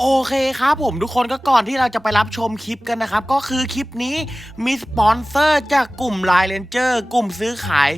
โอเคครับผมทุกคนก็ก่อนที่เราจะไปรับชมคลิปกันนะครับ ก็คือคลิปนี้มีสปอนเซอร์จากกลุ่ม Line Ranger กลุ่มซื้อขาย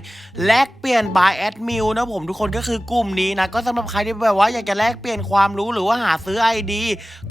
แลกเปลี่ยน by a d m i l นะผมทุกคนก็คือกลุ่มนี้นะ ก็สำหรับใครที่แบบว่าอยากจะแลกเปลี่ยนความรู้หรือว่าหาซื้อ ID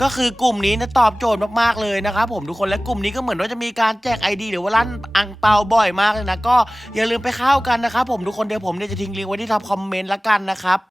ก็คือกลุ่มนี้นะตอบโจทย์มากๆเลยนะครับผมทุกคนและกลุ่มนี้ก็เหมือนว่าจะมีการแจก ID หรือว่าลั่นอังเปาบ่อยมากเลยนะก็อย่าลืมไปเข้ากันนะครับผมทุกคนเดี๋ยวผมเนี่ยจะทิ้งลิงก์ไว้ที่ท็อปคอมเมนต์ละกันนะครับ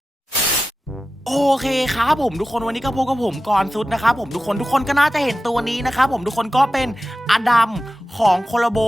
โอเคครับผมทุกคนวันนี้ก็พบกับผมก่อนสุดนะครับผมทุกคนทุกคนก็น่าจะเห็นตัวนี้นะครับผมทุกคนก็เป็นอดัมของโคลาโบ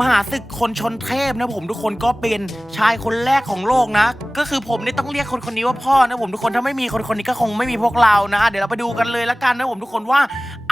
มหาศึกคนชนเทพนะผมทุกคนก็เป็นชายคนแรกของโลกนะ ก็คือผมนี่ต้องเรียกคนคนนี้ว่าพ่อนะผมทุกคนถ้าไม่มีคนคนนี้ก็คงไม่มีพวกเรานะ เดี๋ยวเราไปดูกันเลยละกันนะผมทุกคนว่า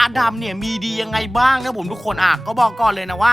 อดัมเนี่ยมีดียังไงบ้างนะผมทุกคนอะก็บอกก่อนเลยนะว่า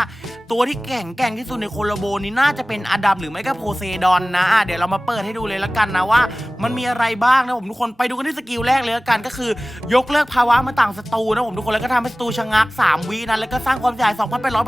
ตัวที่แข่งแกร่งที่สุดในโคลโบนี้น่าจะเป็นอดัมหรือไม่ก็โพเซดอนนะอะเดี๋ยวเรามาเปิดให้ดูเลยละกันนะว่า มันมีอะไรบ้างนะผมทุกคนไปดูกันที่สกิลแรกเลยละกันก็คือยกเลิกภาวะมาต่างศัตรูนะผมทุกคนแล้วก็ทำให้ศัตรูชะงัก 3วินะแล้วก็สร้างความเสียหาย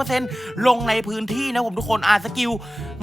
2,800%ลงในพื้นที่นะผมทุกคนอะสกิล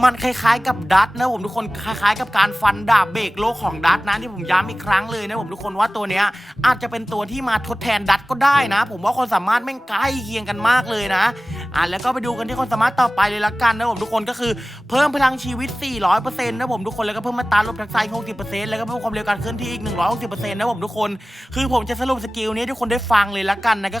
มันคล้ายๆ กับดัตนะผมทุกคนคล้ายๆ กับการฟันดาบเบรกโลกของดัตนะที่ผมย้ำอีกครั้งเลยนะผมทุกคนว่าตัวเนี้ยอาจจะเป็นตัวที่มาทดแทนดัตก็ได้นะผมว่าคนสามารถแม่งใกล้เคียงกันมากเลยนะ อะแล้วก็ไปดูกันที่คนสามารถต่อไปเลยละกันนะผมทุกคนก็คือเพิ่มพลังชีวิต 400%นะผมทุกคนแล้วก็เพิ่มมาตาลบทักษะอีก60%แล้วก็เพิ่มความเร็วการเคลื่อนที่อีก 160%นะผมทุกคน คือผมจะสรุปสกิลนี้ทุกคนได้ฟังเลยละกันนะก็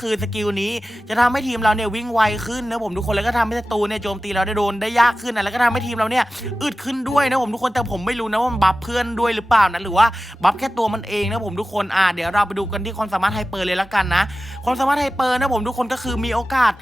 คือสกิลนี้จะทำให้ทีมเราเนี่ยวิ่งไวขึ้นนะผมทุกคนแล้วก็ทำให้ศัตรูเนี่ยโจมตีเราได้โดนได้ยากขึ้นนะแล้วก็ทำให้ทีมเราเนี่ยอึดขึ้นด้วยนะผมทุกคนแต่ผมไม่รู้นะว่ามันบัฟเพื่อนด้วยหรือเปล่านะหรือว่าบัฟแค่ตัวมันเองนะผมทุกคนอ่าเดี๋ยวเราไปดูกันที่ความสามารถไฮเปอร์เลยละกันนะความสามารถไฮเปอร์นะผมทุกคนก็คือมีโอกาส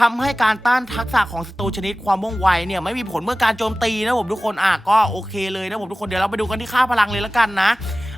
ทำให้การต้านทักษะของศัตรูชนิดความว่องไวเนี่ยไม่มีผลเมื่อการโจมตีนะผมทุกคนอะก็โอเคเลยนะผมทุกคนเดี๋ยวเราไปดูกันที่ค่าพลังเลยละกันนะ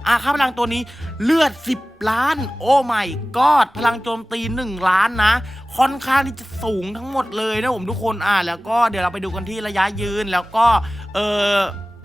อะค่าพลังตัวนี้เลือด 10 ล้าน โอ้ไม่กอดพลังโจมตี 1 ล้านนะ ค่อนข้างที่จะสูงทั้งหมดเลยนะผมทุกคนอะแล้วก็เดี๋ยวเราไปดูกันที่ระยะยืนแล้วก็เออ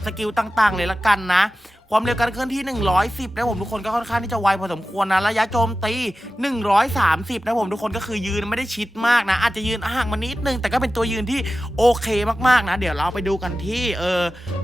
สกิลต่างๆเลยละกันนะ ความเร็วการเคลื่อนที่ 110 นะผมทุกคนก็ค่อนข้างที่จะไวพอสมควรนะระยะโจมตี 130 นะผมทุกคนก็คือยืนไม่ได้ชิดมากนะ อาจจะยืนห่างมานิดนึง แต่ก็เป็นตัวยืนที่โอเคมากๆนะ เดี๋ยวเราไปดูกันที่เออ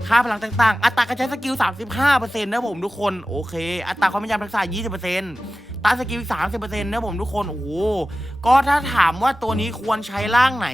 ค่าพลังต่างๆ อัตราการใช้สกิล 35%นะผมทุกคนโอเค อัตราความพยายามทักษะ20%ตาสกิล30%นต์นะผมทุกคน โอ้โห ก็ถ้าถามว่าตัวนี้ควรใช้ร่างไหน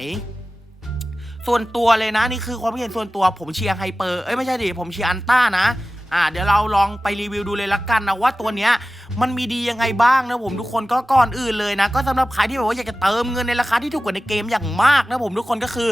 ส่วนตัวเลยนะ นี่คือความคิดเห็นส่วนตัวผมเชียร์ไฮเปอร์ เอ้ยไม่ใช่ดิ ผมเชียร์อันต้านะ อ่าเดี๋ยวเราลองไปรีวิวดูเลยละกันนะว่าตัวเนี้ยมันมีดียังไงบ้างนะผมทุกคนก็ก่อนอื่นเลยนะ ก็สำหรับใครที่แบบว่าอยากจะเติมเงินในราคาที่ถูกกว่าในเกมอย่างมากนะผมทุกคนก็คือ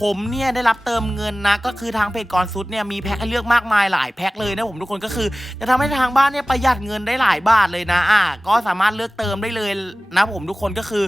ผมเนี่ยได้รับเติมเงินนะ ก็คือทางเพจก่อนสุดเนี่ยมีแพ็คให้เลือกมากมายหลายแพ็คเลยนะผมทุกคนก็คือ จะทำให้ทางบ้านเนี่ยประหยัดเงินได้หลายบาทเลยนะอ่าก็สามารถเลือกเติมได้เลยนะผมทุกคนก็คือ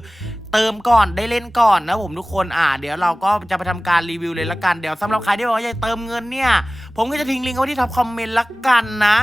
เติมก่อนได้เล่นก่อนนะผมทุกคนอ่าเดี๋ยวเราก็จะไปทำการรีวิวเลยละกันเดี๋ยวสำหรับใครที่บอกว่าอยากเติมเงินเนี่ย ผมก็จะทิ้งลิงก์ไว้ที่ท็อปคอมเมนต์ละกันนะ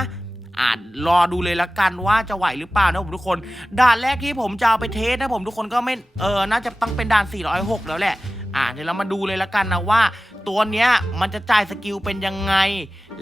อ่ารอดูเลยละกันว่าจะไหวหรือเปล่านะผมทุกคน ด่านแรกที่ผมจะเอาไปเทสนะผมทุกคนก็ไม่เออน่าจะต้องเป็นด่าน 406 แล้วแหละ อ่าเดี๋ยวเรามาดูเลยละกันนะว่า ตัวเนี้ยมันจะจ่ายสกิลเป็นยังไง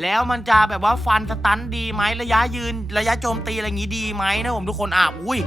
แล้วมันจะแบบว่าฟันสตันดีไหมระยะยืนระยะโจมตีอะไรอย่างงี้ดีไหมนะผมทุกคนอะอุ้ย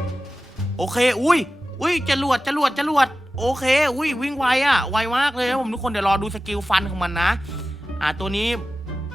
โอเค อุ้ย อุ้ยจรวดจรวดจรวดโอเค อุ้ยวิ่งไวอะไวมากเลยนะผมทุกคนเดี๋ยวรอดูสกิลฟันของมันนะ อ่าตัวนี้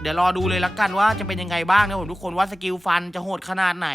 เดี๋ยวรอดูเลยละกันว่าจะเป็นยังไงบ้างนะผมทุกคนว่าสกิลฟันจะโหดขนาดไหน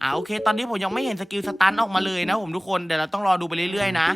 อ่าโอเค ตอนนี้ผมยังไม่เห็นสกิลสตันออกมาเลยนะผมทุกคนเดี๋ยวเราต้องรอดูไปเรื่อยๆนะ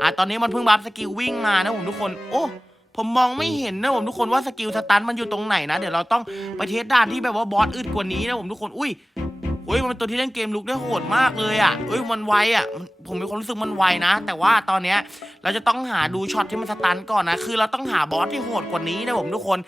อ่าตอนนี้มันเพิ่งบัฟสกิลวิ่งมานะผมทุกคน โอ้ผมมองไม่เห็นนะผมทุกคนว่าสกิลสตันมันอยู่ตรงไหนนะเดี๋ยวเราต้องไปเทสด่านที่แบบว่าบอสอึดกว่านี้นะผมทุกคน อุ้ยเฮ้ยมันเป็นตัวที่เล่นเกมลุกได้โหดมากเลยอะเฮ้ยมันไวอะมัน ผมมีความรู้สึกมันไวนะ แต่ว่าตอนเนี้ยเราจะต้องหาดูช็อตที่มันสตันก่อนนะ คือเราต้องหาบอสที่โหดกว่านี้นะผมทุกคน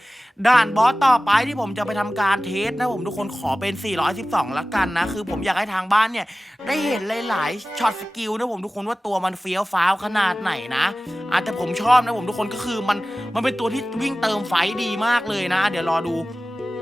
ด่านบอสต่อไปที่ผมจะไปทำการเทสนะผมทุกคนขอเป็น 412ละกันนะ คือผมอยากให้ทางบ้านเนี่ยได้เห็นหลายๆช็อตสกิลนะผมทุกคนว่าตัวมันเฟี้ยวฟ้าวขนาดไหนนะอาแต่ผมชอบนะผมทุกคนก็คือมันมันเป็นตัวที่วิ่งเติมไฟดีมากเลยนะ เดี๋ยวรอดู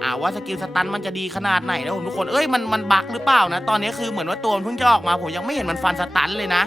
อ่าว่าสกิลสตันมันจะดีขนาดไหนนะผมทุกคน เอ้ยมันมันบักหรือเปล่านะ ตอนนี้คือเหมือนว่าตัวมันเพิ่งจะออกมา ผมยังไม่เห็นมันฟันสตันเลยนะ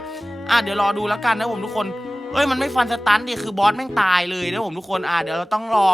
อ่าเดี๋ยวรอดูแล้วกันนะผมทุกคน เอ้ยมันไม่ฟันสตันดิคือบอสแม่งตายเลยนะผมทุกคน อ่าเดี๋ยวเราต้องรอ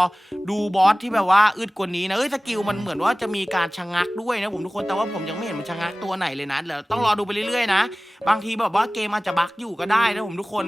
ดูบอสที่แบบว่าอึดกว่านี้นะ เอ้ยสกิลมันเหมือนว่าจะมีการชะงักด้วยนะผมทุกคน แต่ว่าผมยังไม่เห็นมันชะงักตัวไหนเลยนะ เดี๋ยวต้องรอดูไปเรื่อยๆนะ บางทีแบบว่าเกมอาจจะบักอยู่ก็ได้นะผมทุกคน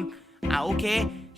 อ่าโอเค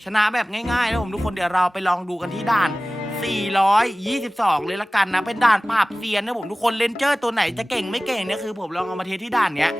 ชนะแบบง่ายๆนะผมทุกคน เดี๋ยวเราไปลองดูกันที่ด่าน 422 เลยละกันนะ เป็นด่านปราบเซียนนะผมทุกคนเลนเจอร์ตัวไหนจะเก่งไม่เก่งเนี่ยคือผมลองเอามาเทสที่ด่านเนี้ย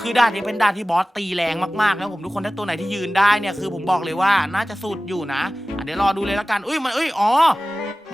คือด่านนี้เป็นด่านที่บอสตีแรงมากๆนะผมทุกคนถ้าตัวไหนที่ยืนได้เนี่ยคือผมบอกเลยว่าน่าจะสุดอยู่นะอะเดี๋ยวรอดูเลยละกันอุ้ยมันเอ้ยอ๋อ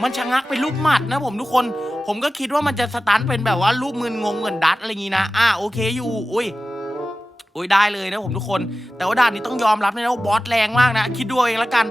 มันชะงักเป็นรูปหมัดนะผมทุกคน ผมก็คิดว่ามันจะสตันเป็นแบบว่ารูปมืนงงเหมือนดัตอะไรอย่างงี้นะอ่าโอเคอยู่อุ้ย โอ้ยได้เลยนะผมทุกคน แต่ว่าด่านนี้ต้องยอมรับนะว่าบอสแรงมากนะ คิดดูเอาเองละกัน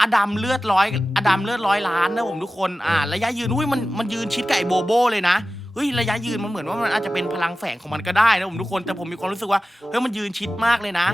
อดัมเลือดร้อย อดัมเลือดร้อยล้านนะผมทุกคน อ่า ระยะยืน อุ้ยมันมันยืนชิดกับไอ้โบโบเลยนะเฮ้ยระยะยืนมันเหมือนว่ามันอาจจะเป็นพลังแฝงของมันก็ได้นะผมทุกคนแต่ผมมีความรู้สึกว่าเฮ้ยมันยืนชิดมากเลยนะ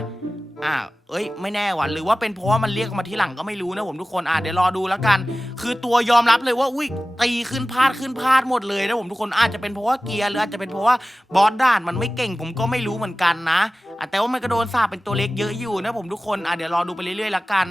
อ่าเอ้ย ไม่แน่ว่ะหรือว่าเป็นเพราะว่ามันเรียกมาที่หลังก็ไม่รู้นะผมทุกคนอ่าเดี๋ยวรอดูแล้วกัน คือตัวยอมรับเลยว่าอุ้ยตีขึ้นพลาดขึ้นพลาดหมดเลยนะผมทุกคนอาจจะเป็นเพราะว่าเกียร์หรืออาจจะเป็นเพราะว่าบอสด่านมันไม่เก่งผมก็ไม่รู้เหมือนกันนะอะแต่ว่ามันก็โดนสาปเป็นตัวเล็กเยอะอยู่นะผมทุกคนอะเดี๋ยวรอดูไปเรื่อยๆแล้วกัน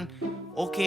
โอเค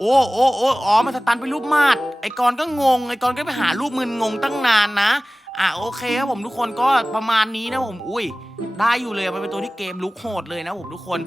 โอ้โอ้โอ้อ๋อมันสตันเป็นรูปมาดไอ้กรก็งงไอ้กรก็ไปหารูปมึนงงตั้งนานนะ อะโอเคครับผมทุกคนก็ประมาณนี้นะผมอุ้ย ได้อยู่เลยมันเป็นตัวที่เกมลุกโหดเลยนะผมทุกคน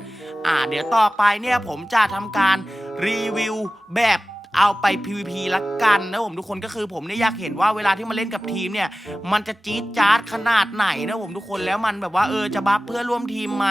อ่า เดี๋ยวต่อไปเนี่ยผมจะทำการรีวิวแบบเอาไป PVP ละกันนะผมทุกคนก็คือผมเนี่ยอยากเห็นว่าเวลาที่มาเล่นกับทีมเนี่ย มันจะจี๊ดจ๊าดขนาดไหนนะผมทุกคนแล้วมันแบบว่าเออจะบัฟเพื่อนร่วมทีมไหม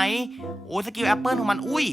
โอ้สกิลแอปเปิลของมันอุ้ย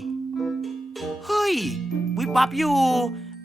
เฮ้ยวิบวับอยู่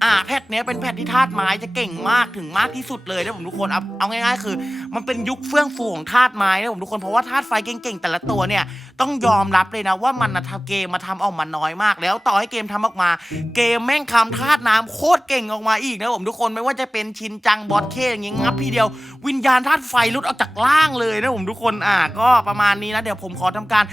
อ่าแพทเนี้ยเป็นแพทที่ธาตุไม้จะเก่งมากถึงมากที่สุดเลยนะผมทุกคนเอาเอาง่ายๆ คือมันเป็นยุคเฟื่องฟูของธาตุไม้นะผมทุกคนเพราะว่าธาตุไฟเก่งๆ แต่ละตัวเนี่ยต้องยอมรับเลยนะว่ามันนะทำเกมมาทำออกมาน้อยมาก แล้วต่อให้เกมทำออกมา เกมแม่งคำธาตุน้ำโคตรเก่งออกมาอีกนะผมทุกคนไม่ว่าจะเป็นชินจังบอสเคอย่างเงี้ยงับทีเดียววิญญาณธาตุไฟลุดออกจากล่างเลยนะผมทุกคนอ่าก็ประมาณนี้นะเดี๋ยวผมขอทำการ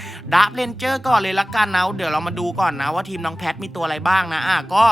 ดับเลนเจอร์ก่อนเลยละกันนะเดี๋ยวเรามาดูก่อนนะว่าทีมน้องแพทมีตัวอะไรบ้างนะอ่าก็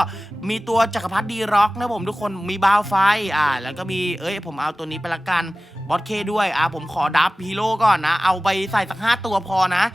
มีตัวจักรพรรดิดีร็อกนะผมทุกคนมีบาวไฟอ่าแล้วก็มีเอ้ยผมเอาตัวนี้ไปละกัน บอสเคด้วยอ่าผมขอดับฮีโร่ก่อนนะ เอาไปใส่สักห้าตัวพอนะ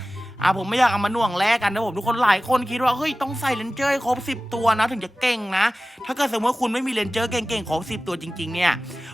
อ่าผมไม่อยากเอามาหน่วงแลกกันนะผมทุกคนหลายคนคิดว่าเฮ้ยต้องใส่เลนเจอร์ครบ 10 ตัวนะถึงจะเก่งนะ ถ้าเกิดสมมติว่าคุณไม่มีเลนเจอร์เก่งๆครบ10 ตัวจริง ๆ เนี่ย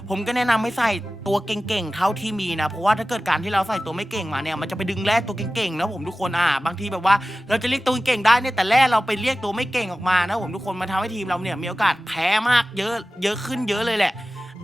ผมก็แนะนำให้ใส่ตัวเก่งๆเท่าที่มีนะเพราะว่าถ้าเกิดการที่เราใส่ตัวไม่เก่งมาเนี่ยมันจะไปดึงแร่ตัวเก่งๆนะผมทุกคนอ่าบางทีแบบว่าเราจะเรียกตัวเก่งได้เนี่ยแต่แร่เราไปเรียกตัวไม่เก่งออกมานะผมทุกคนมาทำให้ทีมเราเนี่ยมีโอกาสแพ้มากเยอะเยอะขึ้นเยอะเลยแหละ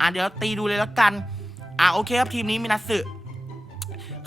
อ่าเดี๋ยวตีดูเลยแล้วกัน อ่าโอเคครับทีมนี้มีนัสึ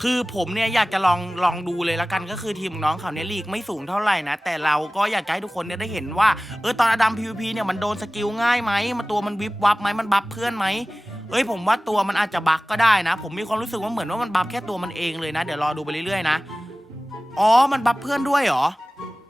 คือผมเนี่ยอยากจะลองลองดูเลยละกันก็คือทีมของน้องเขาเนี่ยลีกไม่สูงเท่าไหร่นะ แต่เราก็อยากจะให้ทุกคนเนี่ยได้เห็นว่าเออตอนอดัม PVP เนี่ยมันโดนสกิลง่ายไหมมันตัวมันวิบวับไหมมันบัฟเพื่อนไหมเอ้ยผมว่าตัวมันอาจจะบักก็ได้นะ ผมมีความรู้สึกว่าเหมือนว่ามันบัฟแค่ตัวมันเองเลยนะ เดี๋ยวรอดูไปเรื่อยๆนะอ๋อมันบัฟเพื่อนด้วยเหรอ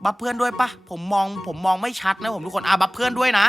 บัฟเพื่อนด้วยปะผมมองผมมองไม่ชัดนะผมทุกคนอะบัฟเพื่อนด้วยนะ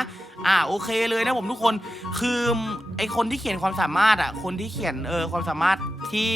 อ่าโอเคเลยนะผมทุกคนคือไอคนที่เขียนความสามารถอะคนที่เขียนเออความสามารถที่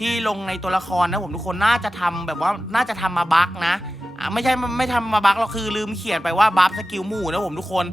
ที่ลงในตัวละครนะผมทุกคนน่าจะทำแบบว่าน่าจะทำมาบักนะอ่าไม่ใช่ไม่ทำมาบักหรอกคือลืมเขียนไปว่าบัฟสกิลหมู่นะผมทุกคน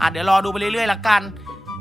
อ่าเดี๋ยวรอดูไปเรื่อยๆละกัน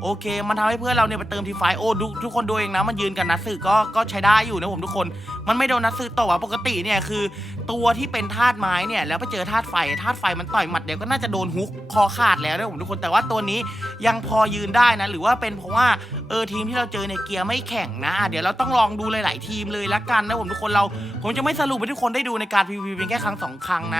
โอเค มันทำให้เพื่อนเราเนี่ยไปเติมทีไฟโอ้ดูทุกคนดูเองนะมันยืนกับนัสึก็ก็ใช้ได้อยู่นะผมทุกคน มันไม่โดนนัทสึตกอะปกติเนี่ยคือ ตัวที่เป็นธาตุไม้เนี่ยแล้วไปเจอธาตุไฟธาตุไฟมันต่อยหมัดเดียวก็น่าจะโดนฮุกคอขาดแล้วนะผมทุกคนแต่ว่าตัวนี้ยังพอยืนได้นะ หรือว่าเป็นเพราะว่าเออทีมที่เราเจอในยเกียร์ไม่แข็งนะ เดี๋ยวเราต้องลองดูหลาย ๆ ทีมเลยละกันนะผมทุกคนเราผมจะไม่สรุปให้ทุกคนได้ดูในการ PVP เพียงแค่ครั้งสองครั้งน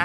ะ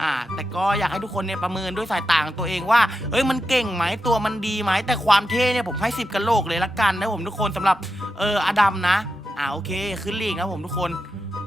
อ่า แต่ก็อยากให้ทุกคนเนี่ยประเมินด้วยสายตาของตัวเองว่า เอ้ยมันเก่งไหมตัวมันดีไหมแต่ความเท่เนี่ยผมให้สิบกะโลกเลยละกันนะผมทุกคนสำหรับเอออดัมนะ อ่าโอเคขึ้นลีกนะผมทุกคน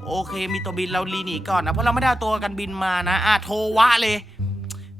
โอเค มีตัวบินเราลีหนีก่อนนะเพราะเราไม่ได้ตัวกันบินมานะ อะโทวะเลย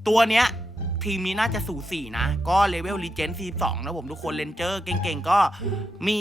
ตัวเนี้ยทีมนี้น่าจะสูสีนะ ก็เลเวลรีเจนซีสองนะผมทุกคนเลนเจอร์เก่งๆ ก็มี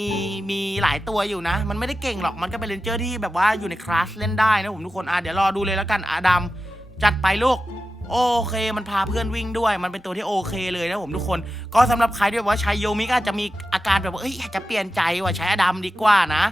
มีหลายตัวอยู่นะ มันไม่ได้เก่งหรอกมันก็เป็นเลนเจอร์ที่แบบว่าอยู่ในคลาสเล่นได้นะผมทุกคนอะเดี๋ยวรอดูเลยแล้วกันอาดัม จัดไปลูก โอเคมันพาเพื่อนวิ่งด้วย มันเป็นตัวที่โอเคเลยนะผมทุกคน ก็สำหรับใครที่แบบว่าใช้โยมิก็อาจจะมีอาการแบบว่าเอ้ยอยากจะเปลี่ยนใจว่าใช้อดัมดีกว่านะ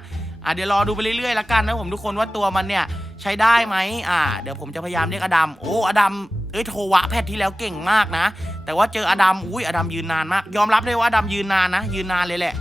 อะเดี๋ยวรอดูไปเรื่อยๆแล้วกันนะผมทุกคนว่าตัวมันเนี่ยใช้ได้ไหมอ่า เดี๋ยวผมจะพยายามเรียกอดัมโอ้อดัมเอ้ยโทวะแพทย์ที่แล้วเก่งมากนะ แต่ว่าเจออดัมอุ้ยอดัมยืนนานมาก ยอมรับเลยว่าอดัมยืนนานนะ ยืนนานเลยแหละ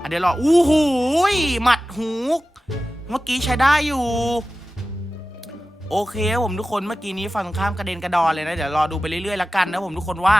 อะเดี๋ยวรออู้หูยหมัดหูกเมื่อกี้ใช้ได้อยู่ โอเคครับผมทุกคนเมื่อกี้นี้ฝั่งข้ามกระเด็นกระดอนเลยนะ เดี๋ยวรอดูไปเรื่อยๆแล้วกันนะผมทุกคนว่า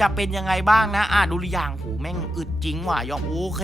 จะเป็นยังไงบ้างนะ อะดูอยังโหแม่งอึดจริงว่ะยอมโอเค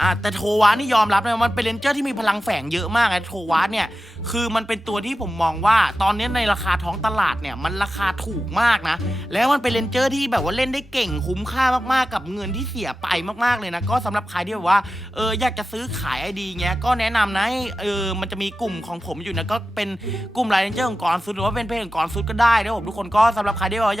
อ่าแต่โทวะนี่ยอมรับนะมันเป็นเลนเจอร์ที่มีพลังแฝงเยอะมากไงโทวะเนี่ยคือมันเป็นตัวที่ผมมองว่าตอนนี้ในราคาท้องตลาดเนี่ยมันราคาถูกมากนะ แล้วมันเป็นเลนเจอร์ที่แบบว่าเล่นได้เก่งคุ้มค่ามากๆกับเงินที่เสียไปมากๆเลยนะ ก็สำหรับใครที่แบบว่าเอออยากจะซื้อขายไอดีเงี้ยก็แนะนำนะให้เออมันจะมีกลุ่มของผมอยู่นะก็เป็นกลุ่มไลน์เลนเจอร์ของกอนซุดหรือว่าเป็นเพจของกอนซุดก็ได้นะผมทุกคนก็สำหรับใครที่แบบว่าอ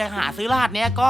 ยากหาซื้อรหัสเนี้ยก็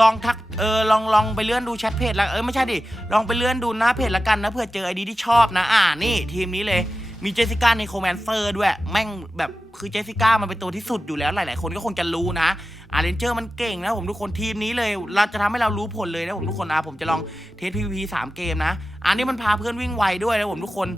ลองทักเออลองลองไปเลื่อนดูแชทเพจล้วเออไม่ใช่ดิลองไปเลื่อนดูหน้าเพจละกันนะเพื่อเจอไอดีที่ชอบนะอ่านี่ทีมนี้เลยมีเจสิก้าในโคแมนเซอร์ด้วย แม่งแบบคือเจสิก้ามันเป็นตัวที่สุดอยู่แล้วหลาย ๆ คนก็คงจะรู้นะอาร์เรนเจอร์มันเก่งนะผมทุกคนทีมนี้เลย เราจะทำให้เรารู้ผลเลยนะผมทุกคนนะผมจะลองเทส PVP 3เกมนะ อันนี้มันพาเพื่อนวิ่งไวด้วยนะผมทุกคน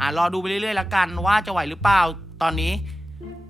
อ่ารอดูไปเรื่อยๆแล้วกันว่าจะไหวหรือเปล่าตอนนี้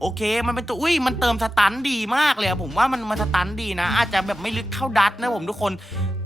โอเค มันเป็นตัว อุ้ย มันเติมสตันดีมากเลยอะผมว่ามันมันสตันดีนะ อาจจะแบบไม่ลึกเท่าดัตนะผมทุกคน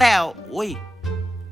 แต่ อุ้ย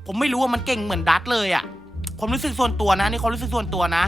ผมไม่รู้ว่ามันเก่งเหมือนดัตเลยอะผมรู้สึกส่วนตัวนะ นี่ควารู้สึกส่วนตัวนะ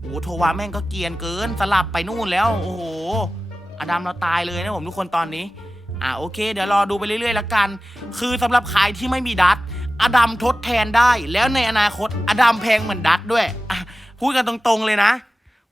โอ้โหโทวาแม่งก็เกียนเกิน สลับไปนู่นแล้ว โอ้โห อดัมเราตายเลยนะผมทุกคนตอนนี้ อ่าโอเค เดี๋ยวรอดูไปเรื่อยๆแล้วกัน คือสำหรับใครที่ไม่มีดัตอดัมทดแทนได้ แล้วในอนาคตอดัมแพงเหมือนดัตด้วย พูดกันตรงๆเลยนะ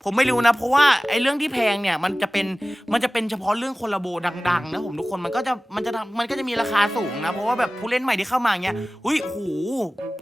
ผมไม่รู้นะ เพราะว่าไอ้เรื่องที่แพงเนี่ยมันจะเป็นมันจะเป็นเฉพาะเรื่องคนละโบดังๆนะผมทุกคนมันก็จะมันจะทำมันก็จะมีราคาสูงนะ เพราะว่าแบบผู้เล่นใหม่ที่เข้ามาเงี้ยอุ้ยโอ้โห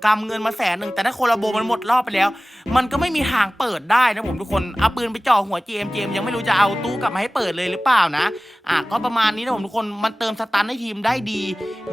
กำเงินมาแสนหนึ่งแต่ถ้าคนละโบมันหมดรอบไปแล้ว มันก็ไม่มีทางเปิดได้นะผมทุกคนเอาปืนไปจ่อหัว GM GM ยังไม่รู้จะเอาตู้กลับมาให้เปิดเลยหรือเปล่านะอะก็ประมาณนี้นะผมทุกคนมันเติมสตันให้ทีมได้ดี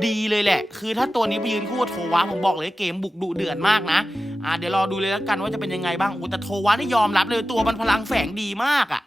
ดีเลยแหละ คือถ้าตัวนี้ไปยืนคู่กับโทวะผมบอกเลยเกมบุกดุเดือดมากนะอ่าเดี๋ยวรอดูเลยแล้วกันว่าจะเป็นยังไงบ้างโอ้แต่โทวะนี่ยอมรับเลยตัวมันพลังแฝงดีมากอะ่ะ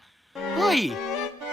เฮ้ย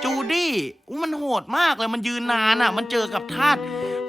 จูดี้อุ๊ยมันโหดมากเลย มันยืนนานอะ่ะ มันเจอกับธาตุ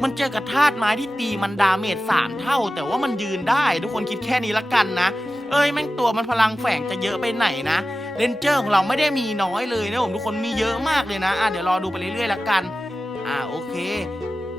มันเจอกับธาตุไม้ที่ตีมันดาเมจสามเท่า แต่ว่ามันยืนได้ ทุกคนคิดแค่นี้ละกันนะ เอ้ยแม่งตัวมันพลังแฝงจะเยอะไปไหนนะเรนเจอร์ของเราไม่ได้มีน้อยเลยนะผมทุกคนมีเยอะมากเลยนะอะเดี๋ยวรอดูไปเรื่อยๆละกัน อ่าโอเค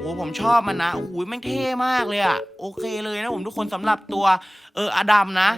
อ้ผมชอบมันนะโอ้โหแม่งเท่มากเลยอะโอเคเลยนะผมทุกคนสำหรับตัวเอออดัมนะ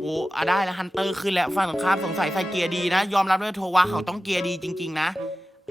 โอ้อะได้แล้วฮันเตอร์ขึ้นแล้วฝั่งสงครามสงสัยใส่เกียร์ดีนะ ยอมรับด้วยโทวะเขาต้องเกียร์ดีจริง ๆ นะ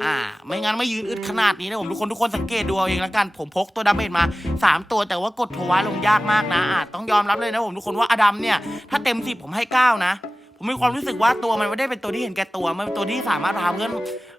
อ่า ไม่งั้นไม่ยืนอึดขนาดนี้นะผมทุกคนทุกคนสังเกตดูเอาเองแล้วกัน ผมพกตัวดาเมจมา 3 ตัวแต่ว่ากดโทวะลงยากมากนะอ่าต้องยอมรับเลยนะผมทุกคนว่าอดัมเนี่ย ถ้าเต็มสิบผมให้ 9 นะ ผมมีความรู้สึกว่าตัวมันไม่ได้เป็นตัวที่เห็นแก่ตัว มันเป็นตัวที่สามารถพาเพื่อน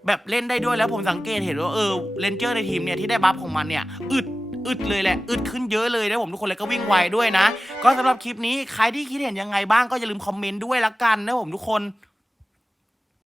แบบเล่นได้ด้วยแล้วผมสังเกตเห็นว่าเออเลนเจอร์ในทีมเนี่ยที่ได้บัฟของมันเนี่ยอึดอึดเลยแหละอึดขึ้นเยอะเลยนะผมทุกคนเลยก็วิ่งไวด้วยนะ ก็สำหรับคลิปนี้ใครที่คิดเห็นยังไงบ้างก็อย่าลืมคอมเมนต์ด้วยละกันนะผมทุกคน